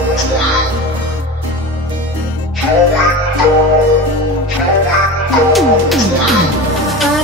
I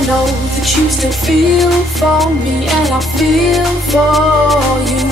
know that you still feel for me, and I feel for you.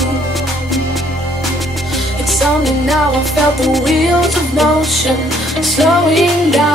It's only now I felt the wheels of motion slowing down.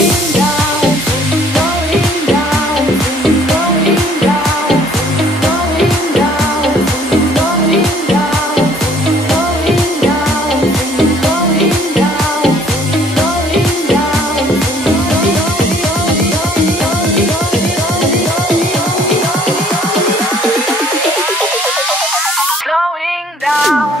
down.